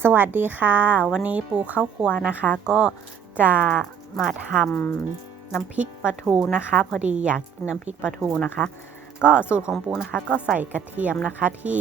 สวัสดีค่ะ วันนี้ปูเข้าครัวนะคะ ก็จะมาทำน้ำพริกปลาทูนะคะ พอดีอยากกินน้ำพริกปลาทูนะคะ ก็สูตรของปูนะคะ ก็ใส่กระเทียมนะคะที่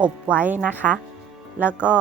อบไว้นะคะ แล้วก็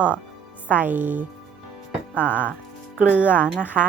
ใส่เกลือนะคะ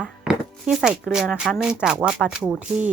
ที่ใส่เกลือนะคะ เนื่องจากว่าปลาทูที่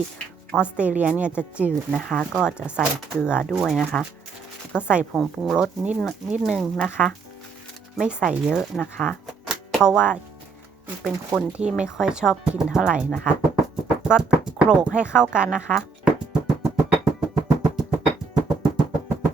ออสเตรเลียเนี่ยจะจืดนะคะ ก็จะใส่เกลือด้วยนะคะ ก็ใส่ผงปรุงรสนิดนิดนึงนะคะ ไม่ใส่เยอะนะคะ เพราะว่าเป็นคนที่ไม่ค่อยชอบกินเท่าไหร่นะคะ ก็โขลกให้เข้ากันนะคะ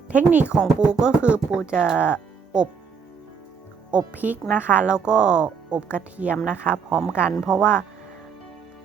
เทคนิคของปูก็คือปูจะอบอบพริกนะคะ แล้วก็อบกระเทียมนะคะ พร้อมกัน เพราะว่า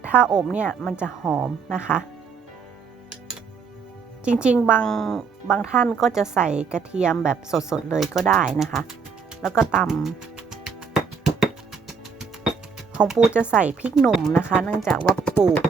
ถ้าอบเนี่ยมันจะหอมนะคะ จริงๆบางบางท่านก็จะใส่กระเทียมแบบสดๆเลยก็ได้นะคะ แล้วก็ตำของปูจะใส่พริกหนุ่มนะคะ เนื่องจากว่าปลูก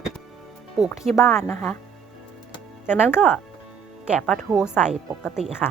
ปลูกที่บ้านนะคะ จากนั้นก็แกะปลาทูใส่ปกติค่ะ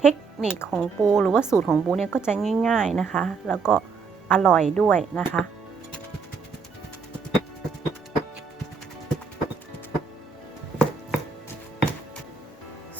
เทคนิคของปูหรือว่าสูตรของปูเนี่ยก็จะง่าย ๆนะคะ แล้วก็อร่อยด้วยนะคะ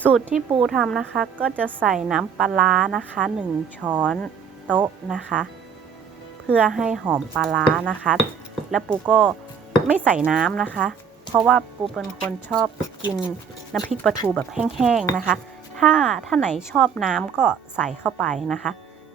สูตรที่ปูทำนะคะก็จะใส่น้ำปลานะคะ1ช้อนโต๊ะนะคะ เพื่อให้หอมปลาร้านะคะ แล้วปูก็ไม่ใส่น้ำนะคะ เพราะว่าปูเป็นคนชอบกินน้ำพริกปลาทูแบบแห้งๆนะคะ ถ้าถ้าไหนชอบน้ำก็ใส่เข้าไปนะคะ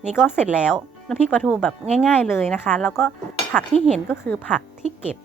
นี่ก็เสร็จแล้วน้ำพริกปลาทูแบบง่าย ๆเลยนะคะ แล้วก็ผักที่เห็นก็คือผักที่เก็บ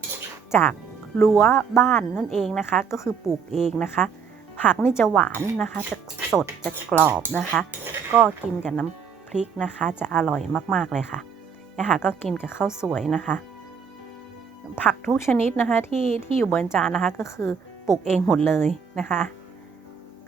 จากรั้วบ้านนั่นเองนะคะ ก็คือปลูกเองนะคะ ผักนี่จะหวานนะคะ จะสดจะกรอบนะคะ ก็กินกับน้ำพริกนะคะ จะอร่อยมากๆเลยค่ะนะคะก็กินกับข้าวสวยนะคะ ผักทุกชนิดนะคะที่ที่อยู่บนจานนะคะก็คือปลูกเองหมดเลยนะคะ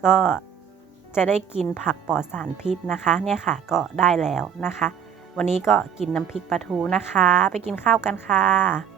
ก็จะได้กินผักปลอดสารพิษนะคะเนี่ยค่ะก็ได้แล้วนะคะ วันนี้ก็กินน้ำพริกปลาทูนะคะ ไปกินข้าวกันค่ะ